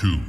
two.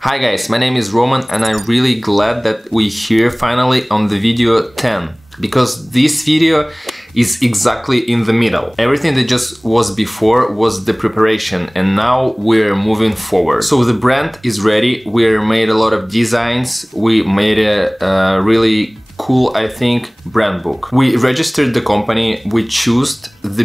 Hi guys, my name is Roman and I'm really glad that we here finally on the video 10 because this video is exactly in the middle. Everything that just was before was the preparation and now we're moving forward. So the brand is ready, we made a lot of designs, we made a, a really cool, I think, brand book. We registered the company, we chose the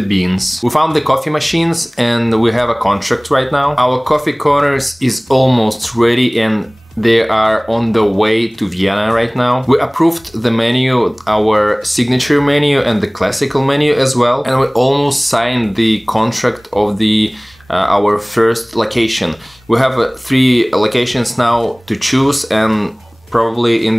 beans. We found the coffee machines and we have a contract right now. Our coffee corners is almost ready and they are on the way to Vienna right now. We approved the menu, our signature menu and the classical menu as well. And we almost signed the contract of the uh, our first location. We have uh, three locations now to choose and probably in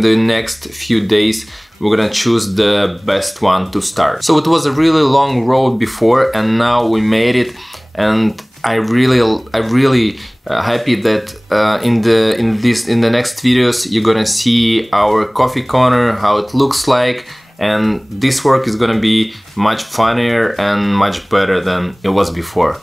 the next few days we're gonna choose the best one to start. So it was a really long road before and now we made it and I really I really uh, happy that uh, in the in this in the next videos you're gonna see our coffee corner how it looks like and this work is gonna be much funnier and much better than it was before.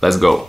Let's go.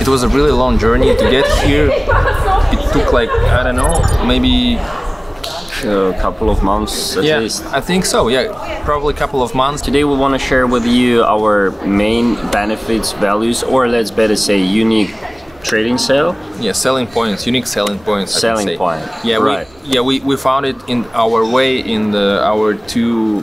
It was a really long journey to get here. It took like, I don't know, maybe a couple of months at yeah, least. I think so. Yeah, probably a couple of months. Today we want to share with you our main benefits, values, or let's better say unique trading sale. Yeah, selling points, unique selling points. I Selling point, Yeah, right. we yeah we, we found it in our way in the our two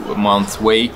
month way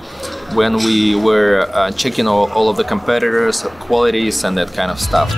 when we were uh, checking all, all of the competitors, qualities, and that kind of stuff.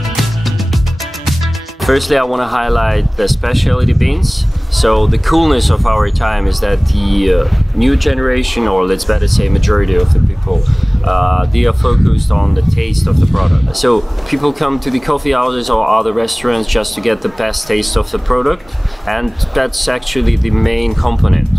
Firstly, I want to highlight the specialty beans. So the coolness of our time is that the uh, new generation, or let's better say majority of the people, uh, they are focused on the taste of the product. So people come to the coffee houses or other restaurants just to get the best taste of the product, and that's actually the main component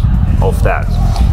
of that.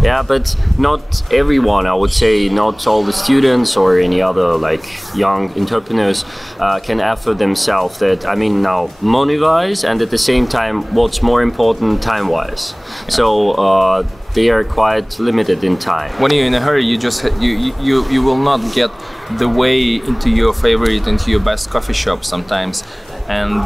Yeah, but not everyone, I would say, not all the students or any other like young entrepreneurs uh, can offer themselves that. I mean, now money wise, and at the same time, what's more important, time wise. So uh, they are quite limited in time. When you're in a hurry, you just you you you, you will not get the way into your favorite, into your best coffee shop sometimes, and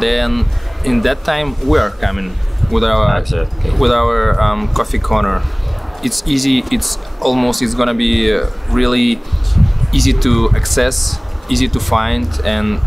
then in that time we are coming with our with our um, coffee corner. It's easy. It's almost. It's gonna be uh, really easy to access, easy to find, and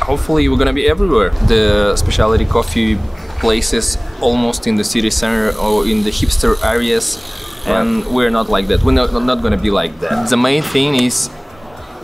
hopefully we're gonna be everywhere. The specialty coffee places almost in the city center or in the hipster areas, and we're not like that. We're not, not gonna be like that. The main thing is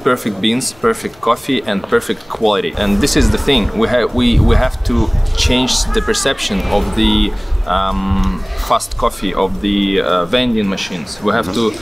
perfect beans, perfect coffee, and perfect quality. And this is the thing. We have we we have to change the perception of the um, fast coffee of the uh, vending machines. We have to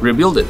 rebuild it.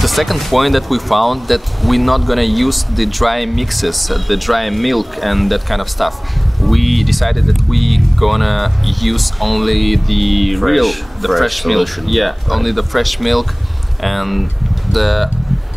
The second point that we found that we're not gonna use the dry mixes, uh, the dry milk and that kind of stuff. We decided that we gonna use only the Fresh- real, the fresh fresh, milk. solution. Yeah, only the fresh milk and the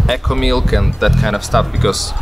eco milk and that kind of stuff because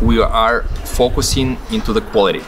we are focusing into the quality.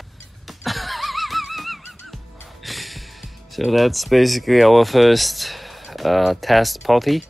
So that's basically our first uh, test potty.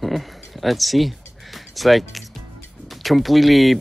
Hmm, Let's see. It's like completely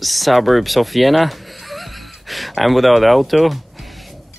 suburbs of Vienna. I'm without auto.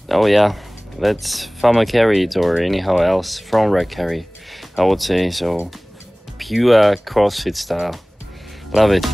Oh yeah, let's farmer carry it or anyhow else from carry. I would say so. Pure CrossFit style. Love it.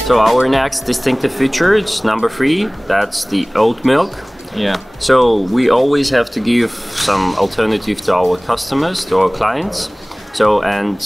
So our next distinctive feature is number three. That's the oat milk. Yeah. So we always have to give some alternative to our customers, to our clients. So and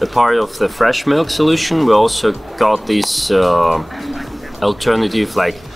a part of the fresh milk solution, we also got this uh, alternative like We just- we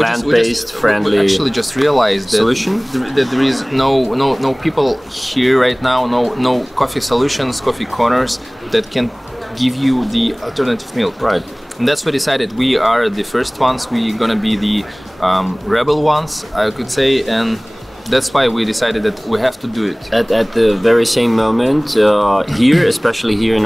plant-based, friendly. We actually just realized that, solution? th- that there is no no no people here right now, no no coffee solutions, coffee corners that can give you the alternative milk. Right. And that's what we decided. We are the first ones. We're gonna be the um, rebel ones, I could say, and that's why we decided that we have to do it. at, at the very same moment uh, here, especially here in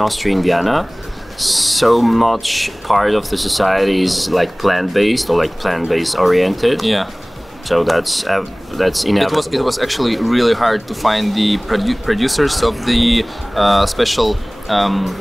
Austria, in Vienna, so much part of the society is like plant-based or like plant-based oriented. Yeah. So that's uh, that's It was it was actually really hard to find the produ- producers of the uh, special um,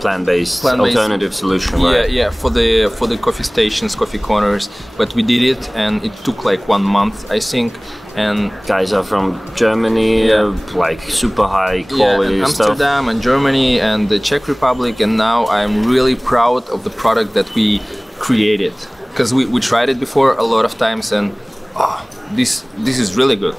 plant-based, Plant-based. alternative solution. yeah right? yeah for the for the coffee stations coffee corners but we did it and it took like one month I think and Guys are from Germany, Yeah. uh, like super high yeah, quality and stuff. Amsterdam and Germany and the Czech Republic and now I'm really proud of the product that we created because we, we tried it before a lot of times and oh, this this is really good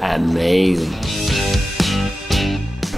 Amazing.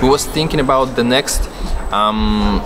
we was thinking about the next um,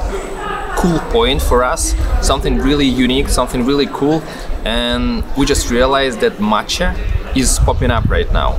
cool point for us something really unique something really cool and we just realized that matcha is popping up right now.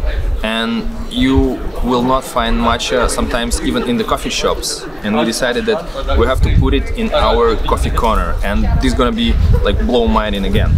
And you will not find matcha sometimes even in the coffee shops. And we decided that we have to put it in our coffee corner. And this is gonna be like blow mind again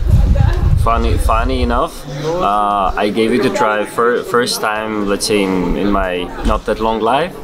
Funny, funny enough, uh, I gave it a try fir- first time, let's say in, in my not that long life.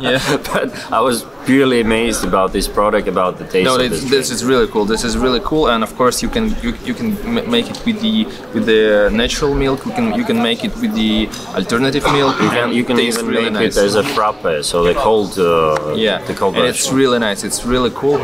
yeah but I was purely amazed about this product, about the taste No, this, this. is really cool. This is really cool, and of course you can you, you can make it with the with the natural milk. You can you can make it with the alternative milk. You can, you can even really make nice. it as a frappe, so the cold, uh, yeah, the cold and it's really nice. It's really cool.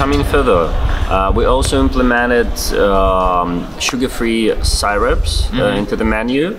Coming further, uh, we also implemented um, sugar-free syrups uh, into the menu.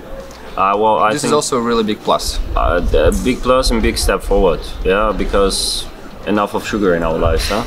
Uh, well, I. This is also a really big plus. uh, a big plus and big step forward. Yeah, because enough of sugar in our lives, huh?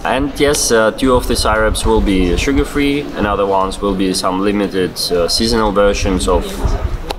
and yes, uh, two of the syrups will be sugar-free, and other ones will be some limited uh, seasonal versions of.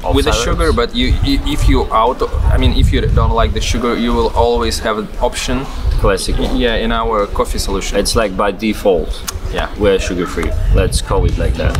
of With the sugar, but you if you out, I mean, if you don't like the sugar, you will always have an option. Classic one. Yeah, in our coffee solution. It's like by default. yeah. We're sugar-free. Let's call it like that.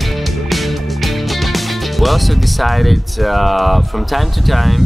We also decided uh, from time to time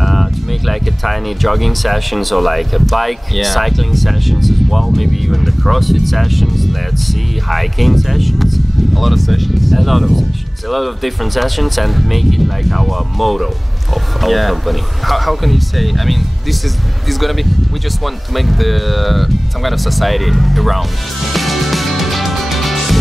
uh, to make like a tiny jogging sessions or like a bike Yeah. cycling sessions as well, maybe even the CrossFit sessions. Let's see, hiking sessions, A lot of sessions. a lot of sessions, a lot of different sessions, and make it like our motto of our Yeah. company. How, how can you say? I mean, this is this is gonna be. We just want to make the some kind of society around.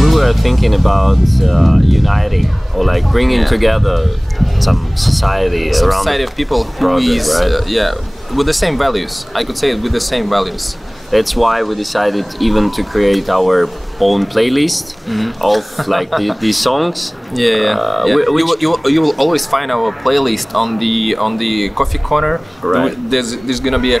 We were thinking about uh, uniting or like bringing Yeah. together some society Some around. society of people who project, is right? uh, yeah with the same values. I could say it with the same values. That's why we decided even to create our own playlist of like the, these songs. Mm-hmm. Yeah, yeah. Uh, yeah. whi- you, which- will, you, will, you will always find our playlist on the on the coffee corner. Right. There's there's gonna be a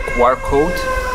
QR code.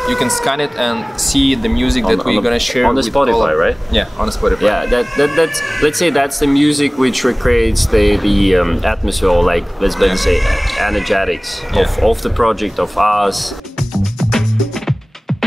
You can scan it and see the music that we're the- gonna share on the Spotify, right? Yeah, on the Spotify. Yeah, that, that that's let's say that's the music which recreates the the um, atmosphere, or like let's better say energetics of, of the project of us.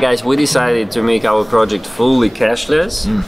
Guys, we decided to make our project fully cashless. Mm.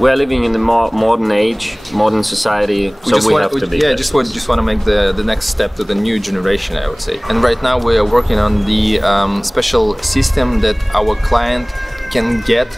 We are living in the mo- modern age, modern society, so just we wanna- have to be. yeah, cashless. just want just want to make the the next step to the new generation, I would say. And right now we are working on the um, special system that our client can get.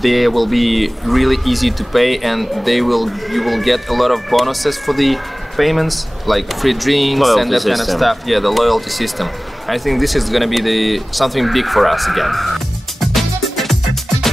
They will be really easy to pay, and they will you will get a lot of bonuses for the payments, like free drinks Loyalty and that kind of stuff. Yeah, the loyalty system. I think this is gonna be the something big for us again.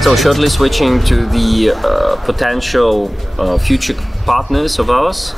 So shortly switching to the uh, potential uh, future partners of ours,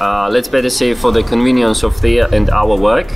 uh, let's better say for the convenience of their and our work,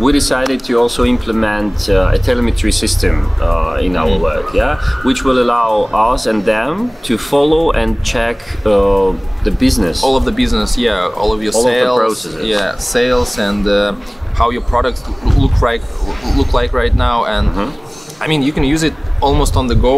we decided to also implement uh, a telemetry system uh, in our Mm. work, yeah, which will allow us and them to follow and check uh, the business. all of the business yeah all of your All of the sales processes. yeah sales and uh, how your products look like look like right now and Mm-hmm. i mean you can use it almost on the go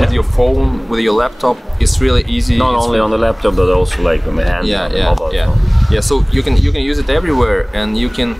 with your phone with your laptop it's really easy Not It's only on the laptop, but also like on the hand. yeah yeah mobile yeah phone. yeah so you can you can use it everywhere and you can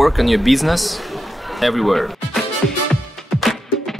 work on your business everywhere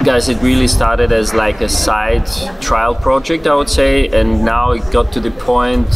Guys, it really started as like a side trial project, I would say, and now it got to the point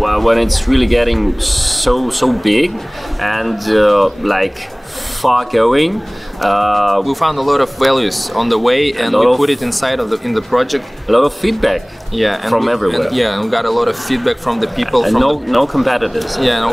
where when it's really getting so so big and uh, like far going. Uh, we found a lot of values on the way and we put it inside of the in the project a lot of feedback yeah and from we- everywhere. and, yeah and we got a lot of feedback from the people and from no the no competitors. Yeah, no,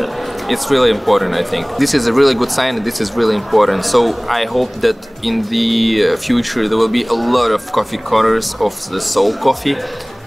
it's really important i think this is a really good sign this is really important so i hope that in the uh, future there will be a lot of coffee corners of the soul coffee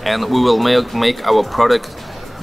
and we will make, make our product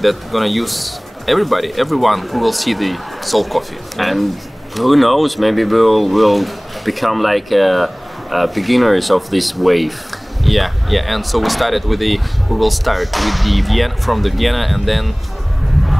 that gonna use everybody everyone who will see the soul coffee. And who knows maybe we'll will become like uh, uh, beginners of this wave. Yeah yeah and so we started with the we will start with the vienna from the vienna and then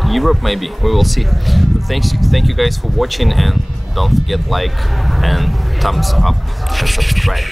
Europe maybe we will see. But thanks thank you guys for watching and don't forget like and thumbs up and subscribe.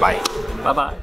Bye. Bye bye